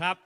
ครับ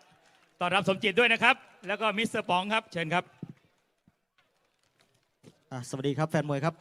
ต้อนรับสมจิตด้วยนะครับ แล้วก็มิสเตอร์ปองครับ เชิญครับ อะสวัสดีครับแฟนมวยครับ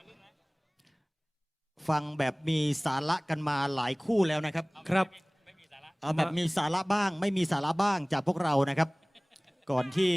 ฟังแบบมีสาระกันมาหลายคู่แล้วนะครับครับเอาแบบมีสาระบ้าง ไม่มีสาระบ้างจากพวกเรานะครับ ก่อนที่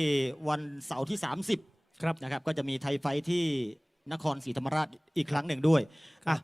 วันเสาร์ที่ 30ครับนะครับ ก็จะมีไทยไฟท์ที่นครศรีธรรมราชอีกครั้งหนึ่งด้วยอะ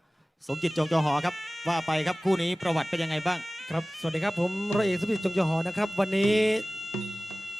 สมจิตจงจอหอครับ ว่าไปครับคู่นี้ประวัติเป็นยังไงบ้าง ครับสวัสดีครับผมร้อยเอกสุพิจงจอหอนะครับ วันนี้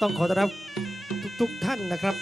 ต้องขอต้อนรับทุกๆท่านนะครับ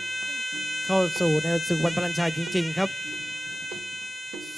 เข้าสู่ในศึกวันพลันชัยจริง ๆ ครับ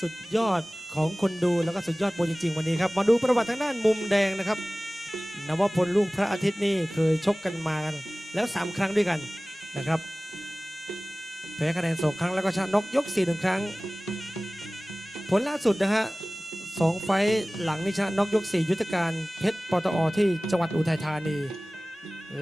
สุดยอดของคนดูแล้วก็สุดยอดบนจริง ๆ วันนี้ครับมาดูประวัติทางด้านมุมแดงนะครับนวพลลูกพระอาทิตย์นี่เคยชกกันมากันแล้วสามครั้งด้วยกันนะครับแพ้คะแนนสองครั้งแล้วก็ชนะนกยกสี่หนึ่งครั้ง ผลล่าสุดนะฮะ สองไฟท์หลังนิชนะนกยก 4 ยุทธการเพชรปตอที่จังหวัดอุทัยธานี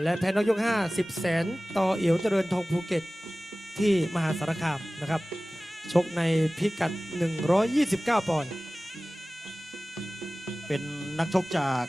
และแพ้นกยก 5 10 แสนต่อเอียวเจริญทองภูเก็ตที่มหาสารคามนะครับ ชกในพิกัด 129 ปอนด์เป็นนักชกจาก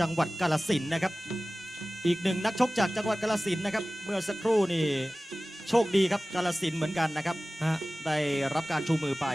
จังหวัดกาลสินธุ์นะครับ อีกหนึ่งนักชกจากจังหวัดกาลสินธุ์นะครับ เมื่อสักครู่นี่โชคดีครับกาลสินธุ์เหมือนกันนะครับฮะได้รับการชูมือไป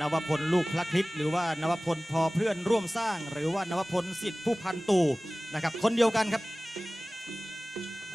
นวพลลูกพระคลิปหรือว่านวพลพอเพื่อนร่วมสร้าง หรือว่านวพลสิทธิผู้พันตูนะครับ คนเดียวกันครับ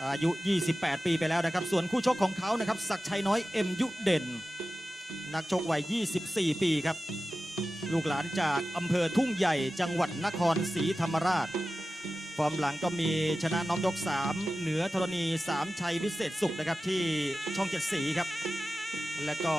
อายุ 28 ปีไปแล้วนะครับ ส่วนคู่ชกของเขานะครับศักชัยน้อยเอ็มยุเด่น นักชกวัย 24 ปีครับ ลูกหลานจากอำเภอทุ่งใหญ่จังหวัดนครศรีธรรมราช ฟอร์มหลังก็มีชนะน้องยก 3 เหนือธรณี 3 ชัยวิเศษสุขนะครับที่ช่องเจ็ดสีครับ และก็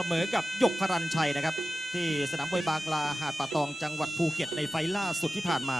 เสมอกับยกพรันชัยนะครับ ที่สนามมวยบางลาหาดป่าตองจังหวัดภูเก็ตในไฟล์ล่าสุดที่ผ่านมา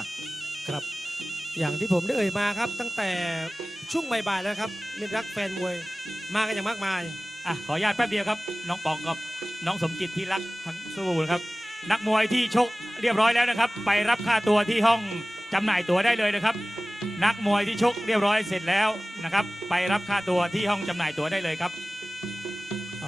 ครับ อย่างที่ผมได้เอ่ยมาครับ ตั้งแต่ช่วงบ่ายๆแล้วครับมิตรรักแฟนมวยมากันอย่างมากมายอะขออนุญาตแป๊บเดียวครับ น้องปองกับน้องสมจิตที่รักทั้งสู้นะครับ นักมวยที่ชกเรียบร้อยแล้วนะครับ ไปรับค่าตัวที่ห้องจำหน่ายตั๋วได้เลยนะครับ นักมวยที่ชกเรียบร้อยเสร็จแล้วนะครับ ไปรับค่าตัวที่ห้องจำหน่ายตั๋วได้เลยครับอ่า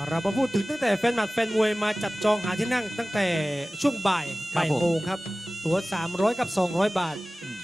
เรามาพูดถึงตั้งแต่แฟนหมัดแฟนมวยมาจับจองหาที่นั่งตั้งแต่ช่วงบ่ายครับบ่ายผม โมงครับ ตั๋ว 300 กับ 200 บาท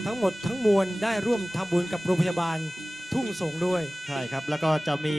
ทั้งหมดทั้งมวลได้ร่วมทำบุญกับโรงพยาบาลทุ่งสงด้วย ใช่ครับ แล้วก็จะมี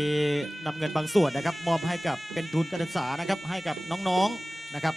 นำเงินบางส่วนนะครับ มอบให้กับเป็นทุนการศึกษานะครับ ให้กับน้องๆนะครับ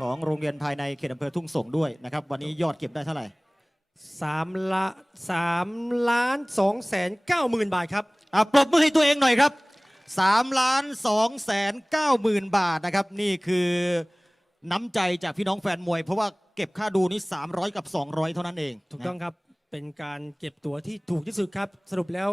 ของโรงเรียนภายในเขตอำเภอทุ่งสงด้วยนะครับ วันนี้ยอดเก็บได้เท่าไหร่3ละ3ล้าน2แสน9หมื่นบาทครับ อะปรบมือให้ตัวเองหน่อยครับ 3ล้าน2แสน9หมื่นบาทนะครับ นี่คือน้ำใจจากพี่น้องแฟนมวย เพราะว่าเก็บค่าดูนี่ 300 กับ 200 เท่านั้นเองถูกต้องครับ เป็นการเก็บตั๋วที่ถูกที่สุดครับ สรุปแล้ว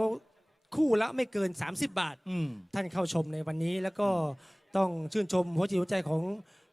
คู่ละไม่เกิน 30 บาท อืม ท่านเข้าชมในวันนี้แล้วก็ต้องชื่นชมหัวจิตหัวใจของ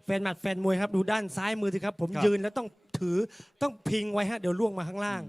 แฟนหมัดแฟนมวยครับ ดูด้านซ้ายมือสิครับ ผมครับ ยืนแล้วต้องถือต้องพิงไว้ฮะเดี๋ยวล่วงมาข้างล่าง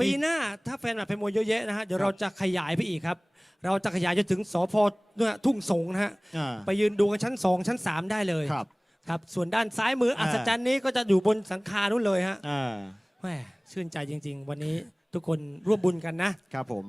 ปีหน้าถ้าแฟนหมัดแฟนมวยเยอะแยะนะฮะเดี๋ยวครับเราจะขยายไปอีกครับ เราจะขยายจนถึงสพเนี่ยทุ่งสงนะฮะอ่า ไปยืนดูกันชั้น2ชั้น3ได้เลยครับ ครับส่วนด้านซ้ายมืออัอ่าศจรรย์นี้ก็จะอยู่บนสังคานู้นเลยฮะอ่าแหมชื่นใจจริง ๆ วันนี้ทุกคนร่วมบุญกันนะ ครับผม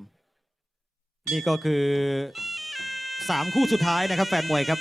นี่ก็คือ3คู่สุดท้ายนะครับ แฟนมวยครับ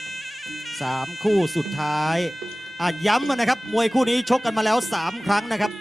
3คู่สุดท้ายอะย้ำนะครับ มวยคู่นี้ชกกันมาแล้ว 3 ครั้งนะครับ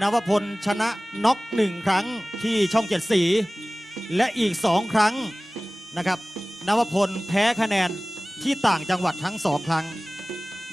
นวพลชนะน็อกหนึ่งครั้งที่ช่องเจ็ดสี และอีก 2 ครั้งนะครับนวพลแพ้คะแนนที่ต่างจังหวัดทั้งสองครั้ง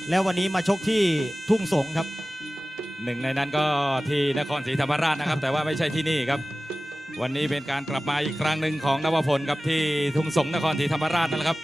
แล้ววันนี้มาชกที่ทุ่งสงครับ หนึ่งในนั้นก็ที่นครศรีธรรมราชนะครับ แต่ว่าไม่ใช่ที่นี่ครับ วันนี้เป็นการกลับมาอีกครั้งหนึ่งของนวพลครับที่ทุ่งสงนครศรีธรรมราชนั่นแหละครับ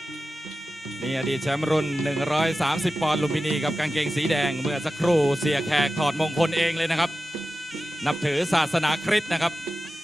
นี่อดีตแชมป์รุ่น 130 ปอนด์ลุมพินีกับกางเกงสีแดงเมื่อสักครู่เสียแขกถอดมงคลเองเลยนะครับ นับถือศาสนาคริสต์นะครับ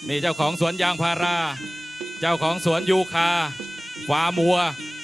นี่เจ้าของสวนยางพารา เจ้าของสวนยูคาฟาร์มัว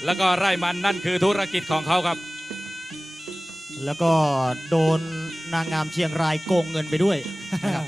แล้วก็ไร่มันนั่นคือธุรกิจของเขาครับ แล้วก็โดนนางงามเชียงรายโกงเงินไปด้วยนะครับ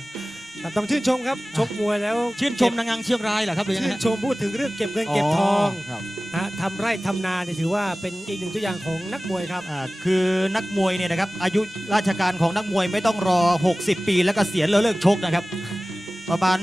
ครับต้องชื่นชมครับชกมวยแล้วชื่นชมนางงามเชียงรายเหรอครับหรือยังไงชื่นฮะชมพูดถึงเรื่องเก็บเงินเก็บทองครับนะฮะทำไร่ทำนาเนี่ยถือว่าเป็นอีกหนึ่งตัวอย่างของนักมวยครับ อ่าคือนักมวยเนี่ยนะครับอายุราชการของนักมวยไม่ต้องรอ 60 ปีแล้วก็เสียณแล้วเลิกชกนะครับ ประมาณ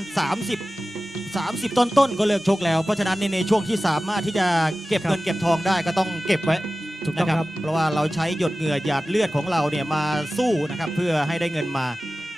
30 30 ต้นต้นๆก็เลิกชกแล้ว เพราะฉะนั้นในในช่วงที่สามารถที่จะเก็บครับ เงินเก็บทองได้ก็ต้องเก็บไว้ถูกต้องนะครับ เพราะว่าเราใช้หยดเหงื่อหยาดเลือดของเราเนี่ยมาสู้นะครับเพื่อให้ได้เงินมา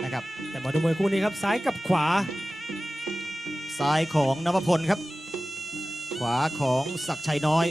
นะครับแต่บมาดูมวยคู่นี้ครับซ้ายกับขวา ซ้ายของนวพลครับ ขวาของศักดิ์ชัยน้อย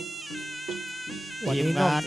วันทีมนี้นอกงาน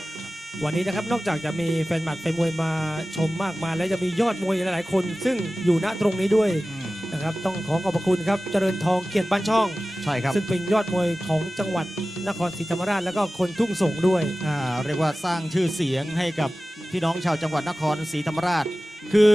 วันนี้นะครับนอกจากจะมีแฟนหมัดแฟนมวยมาชมมากมายแล้วจะมียอดมวยหลายๆคน ซึ่งอยู่ณตรงนี้ด้วย อืม นะครับต้องขอขอบพระคุณครับเจริญทองเกียรติบ้านช่อง ใช่ครับซึ่งเป็นยอดมวยของจังหวัดนครศรีธรรมราชแล้วก็คนทุ่งสงด้วย อ่าเรียกว่าสร้างชื่อเสียงให้กับพี่น้องชาวจังหวัดนครศรีธรรมราช คือ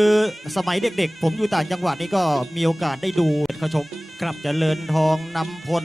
สมัยเด็กๆ ผมอยู่ต่างจังหวัดนี่ก็มีโอกาสได้ดูเขาชกครับเจริญทองนำพล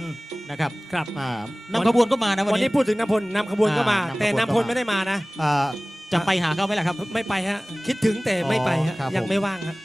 นะครับครับ อ่านำขบวนก็มานะวัวันนนี้นี้ พูดถึงนำพลนำขบวนก็มา อ่านำขบวนแต่นำพลก็มา ไม่ได้มานะ อ่าจะไปหาเขาไหมล่ะครับ ไม่ไปฮะคิดถึงแต่ไม่ไปฮะอ๋อครับยังไม่ว่างครับ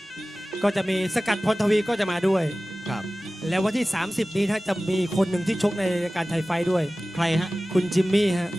ก็จะมีสกัดพรทวีก็จะมาด้วย ครับ แล้ววันที่ 30 นี้ถ้าจะมีคนหนึ่งที่ชกในรายการไทยไฟท์ด้วย ใครฮะ คุณจิมมี่ฮะ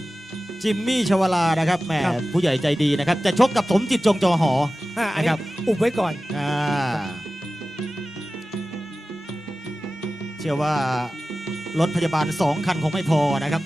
จิมมี่ชวลานะครับแหมครับ ผู้ใหญ่ใจดีนะครับ จะชกกับสมจิตจงจอหอ อะอันนี้นะครับ อุบไว้ก่อน อ่าเชื่อว่ารถพยาบาลสองคันคงไม่พอนะครับ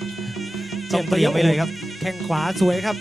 ต้องเตรียมไว้เลยครับ แข้งขวาสวยครับ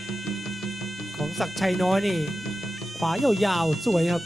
ของศักดิ์ชัยน้อยนี่ ขวายาวๆ สวยครับ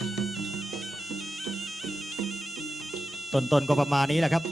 ต้นๆก็ประมาณนี้แหละครับ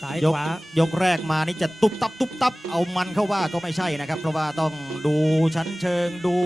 ซ้ายยกขวายกแรกมานี่จะตุบตับตุบตับเอามันเข้าว่าก็ไม่ใช่นะครับ เพราะว่าต้องดูชั้นเชิงดู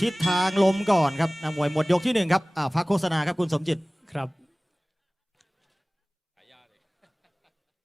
ทิศทางลมก่อนครับนักมวยหมดยกที่หนึ่งครับอ่าพักโฆษณาครับคุณสมจิตครับ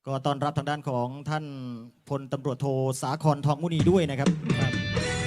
ก็ต้อนรับทางด้านของท่านพลตำรวจโทสาครทองมุนีด้วยนะครับครับ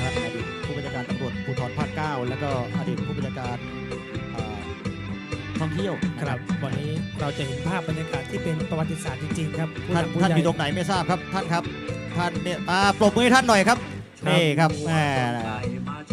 นะอดีตผู้บัญชาการตำรวจภูธรภาค9แล้วก็อดีตผู้บัญชาการอ่า ท่องเที่ยวนะคครัรับบ วันนี้เราจะเห็นภาพบรรยากาศที่เป็นประวัติศาสตร์จริงๆครับผู้หท่าลันกผู้ท่านใหญ่ อยู่ตรงไหนไม่ทราบครับท่านครับท่านเนี่ยอ่าปรบมือให้ท่านหน่อยครับครับ นี่ครับแหม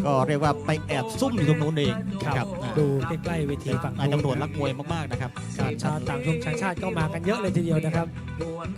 ก็เรียกว่าไปแอบซุ่มอยู่ตรงนู้นเองครับอ่าดูใกล้ๆเวทีฝั่งนายตำรวจรักมวยมากๆนะครับการชาติต่างชงชาติชาติก็มากันเยอะเลยทีเดียวนะครับ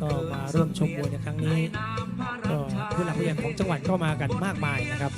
ก็มาร่วมชมมวยในครั้งนี้ก็ผู้หลักผู้ใหญ่ของจังหวัดก็มากันมากมายนะครับ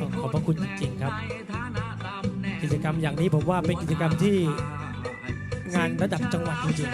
ต้องขอบพระคุณจริงๆครับ กิจกรรมอย่างนี้ผมว่าเป็นกิจกรรมที่งานระดับจังหวัดจริง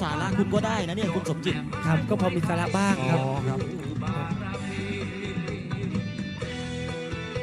สาระคุณก็ได้นะเนี่ยคุณสมจิตๆครับก็พอมีสาระบ้างครับครับ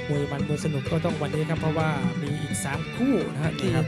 มวยมันมวยสนุกก็ต้องวันนี้ครับเพราะว่ามีอีก 3 คู่นะฮะที่นี่ ครับ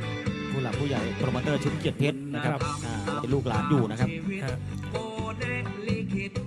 ผู้หลักผู้ใหญ่โปรโมเตอร์ชุดเกียรติเพชรนะครับครับ อ่าเป็นลูกหลานอยู่นะครับ ฮะเ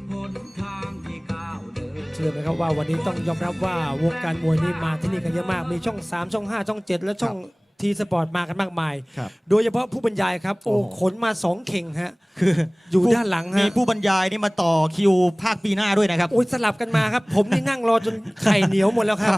ชื่อไหมครับว่าวันนี้ต้องยอมรับว่าวงการมวยนี่มาที่นี่กันเยอะมาก มีช่อง 3 ช่อง 5 ช่อง 7 และช่องทีสปอร์ตมากันมากมาย ครับโดยเฉพาะผู้บรรยายครับ โอ้โอ้โห ขนมา2เข่งฮะ คืออยู่ผู้ด้านหลังมีฮะผู้บรรยายนี่มาต่อคิวภาคปีหน้าด้วยนะครับ โอ้ยสลับกันมาครับ ผมนี่นั่งรอจนไข่เหนียวหมดแล้วครับ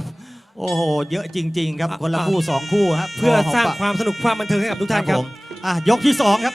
โอ้โห เยอะจริง ๆ ครับ อะ คนละอะคู่สองคู่ครับเพื่อพหมสร้างปะความสนุกความบันเทิงให้กับทุกท่านครับผมอะยกที่สองครับ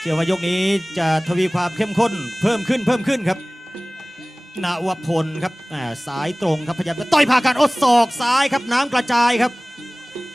เชื่อว่ายกนี้จะทวีความเข้มข้นเพิ่มขึ้นเพิ่มขึ้นครับ นวพลครับอ่าสายตรงครับพยายามจะต่อยผ่าการอดศอกซ้ายครับน้ำกระจายครับ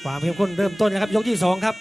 ความเข้มข้นเริ่มต้นนะครับยกที่ 2 ครับ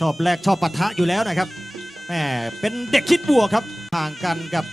ชอบแรกชอบปะทะอยู่แล้วนะครับแหมเป็นเด็กคิดบวกครับห่างกันกับ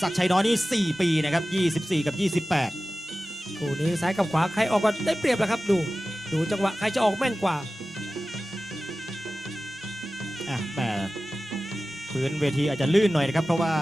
ศักดิ์ชัยน้อยนี่ 4 ปีนะครับ 24 กับ 28คู่นี้ซ้ายกับขวาใครออกก็ได้เปรียบแล้วครับ ดูดูจังหวะใครจะออกแม่นกว่าอะแหม พื้นเวทีอาจจะลื่นหน่อยนะครับ เพราะว่า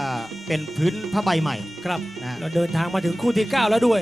เป็นพื้นผ้าใบใหม่ครับนะฮะเราเดินทางมาถึงคู่ที่ 9 แล้วด้วย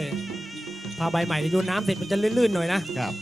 พาใบใหม่ที่โดนน้ำเสร็จมันจะลื่นๆหน่อยนะครับ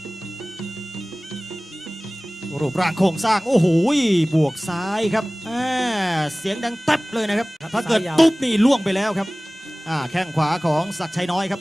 รูปร่างโครงสร้าง โอ้โหบวกซ้ายครับอ่าเสียงดังแตับเลยนะครับ ครับถ้าเกิดซ้ายยาว ตุ๊บนี่ล่วงไปแล้วครับอ่าแข้งขวาของศักดิ์ชัยน้อยครับ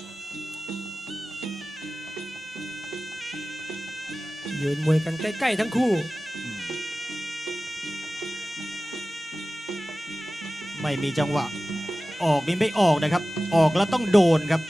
ยืนมวยกันใกล้ๆทั้งคู่ ไม่มีจังหวะ ออกนี่ไม่ออกนะครับ ออกแล้วต้องโดนครับ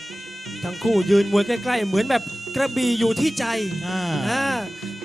ทั้งคู่ยืนมวยใกล้ ๆ เหมือนแบบกระบี่อยู่ที่ใจอ่าอ่า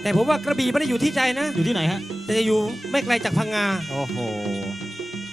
แต่ผมว่ากระบี่ไม่ได้อยู่ที่ใจนะ อยู่ที่ไหนฮะ แต่จะอยู่ไม่ไกลจากพังงา โอ้โห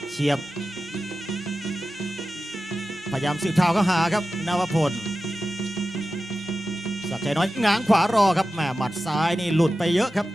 เฉียบ พยายามสืบเท้าก็หาครับ นวพล ศักดิ์ชัยน้อยง้างขวารอครับแหมหมัดซ้ายนี่หลุดไปเยอะครับ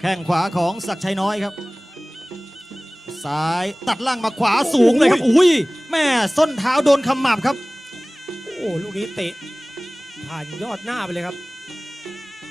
แข้งขวาของศักดิ์ชัยน้อยครับ ซ้ายตัดล่างมาขวาสูงเลยครับอุ้ยแม่ส้นเท้าโดนขมับครับ โอ้ลูกนี้เตะ ผ่านยอดหน้าไปเลยครับ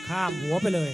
ข้ามหัวไปเลย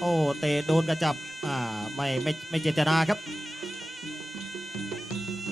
โอ้เตะโดนกระจับอ่าไม่ไม่ไม่เจตนาครับ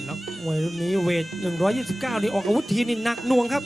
นักมวยรุ่นนี้เวท 129 นี่ออกอาวุธทีนี่หนักหน่วงครับ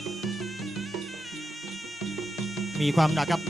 มีความหนักครับ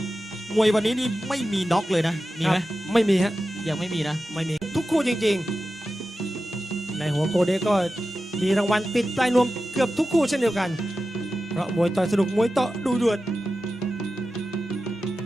มวยวันนี้นี่ไม่มีน็อกเลยนะ มีไหมครับไม่มีฮะ ยังไม่มีนะ ไม่มีทุก คู่จริง ๆ ในหัวโกเดก็มีรางวัลติดปลายนวมเกือบทุกคู่เช่นเดียวกัน เพราะมวยต่อยสนุกมวยต่อดูเดือด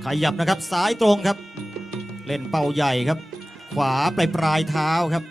ขยับนะครับซ้ายตรงครับ เล่นเป่าใหญ่ครับ ขวาปลายปลายเท้าครับ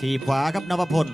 ทีขวาครับนภพล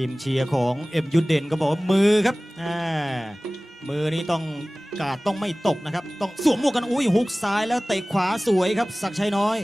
ทีมเชียร์ของเอ็มยุทธเด่นก็บอกว่ามือครับอ่ามือนี้ต้องกาดต้องไม่ตกนะครับ ต้องสวมหมวกกันอุ้ยฮุกซ้ายแล้วเตะขวาสวยครับศักดิ์ชัยน้อย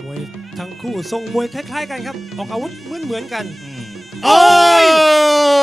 มวยทั้งคู่ทรงมวยคล้าย ๆ กันครับ ออกอาวุธเหมือนเหมือนๆกันโอ้ย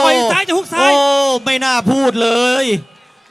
ต่อยซ้ายจะฮุกซ้ายโอ้ไม่น่าพูดเลย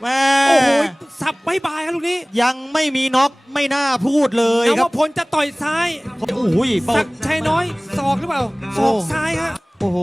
แม่โอ้โหสับไม่บายครับลูกนี้ยังไม่มีน็อกไม่น่าพูดเลยนควรับพลจะต่อยซ้ายโอ้ยเป้าสักดิ์ชัยน้อยศอกหรือเปล่าศอกโอ้ ซ้ายฮะโอ้โห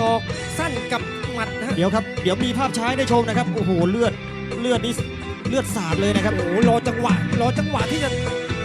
ศอกสั้นกับหมัดนะฮะเดี๋ยวครับ เดี๋ยวมีภาพช้าให้ได้ชมนะครับ โอ้โห เลือด เลือดนี่เลือดสาดเลยนะครับ โอ้โหรอจังหวะรอจังหวะที่จะ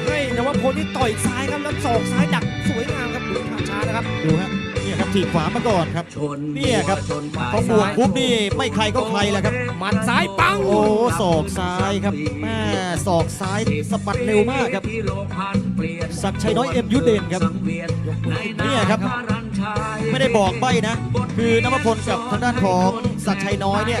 ให้นวพลที่ต่อยซ้ายครับแล้วศอกซ้ายดักสวยงามครับดูภาพช้านะครับ ดูฮะ เนี่ยครับถีบขวามาก่อนครับชนเนี่ยครับชนปลายพอบวกปุ๊บนี่ไม่ใครก็ใครแหละครับหมัดซ้ายปังโอ้ศอกซ้ายครับแม่ศอกซ้ายสะบัดเร็วมากครับที่โลกพันเปลี่ยนศักดิ์ชัยน้อยเอ็มยุทธเด่นครับสังเวียนในเนี่ยครับารันชัยไม่ได้บอกใบนะ คือนวพลกับทางด้านของศักดิ์ชัยน้อยเนี่ย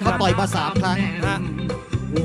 เขาต่อยมาสามครั้งฮะ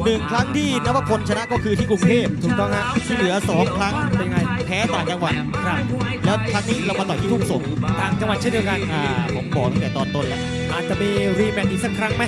หนึ่งครั้งที่นวพลชนะก็คือที่กรุงเทพถูกต้องฮะที่เหลือสองครั้งเป็นไงแพ้ต่างจังหวัดครับแล้วครั้งนี้เรามาต่อยที่ทุ่งสงต่างจังหวัดเช่นเดียวกันอ่าผมบอกตั้งแต่ตอนต้นแล้วอาจจะมีรีแมตช์อีกสักครั้งไหม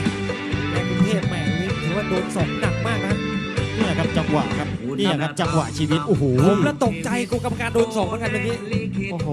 ในกรุงเทพแหมนี่ถือว่าโดนสองหนักมากนะเนี่ยครับจังหวะครับเนี่ยครับจังหวะชีวิตโอ้โหผมแล้วตกใจกูกรรมการโดนสองเหมือนกันเมื่อกี้โอ้โห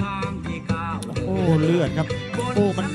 ทางที่ก้าวโอ้เลือดครับโอ้มัน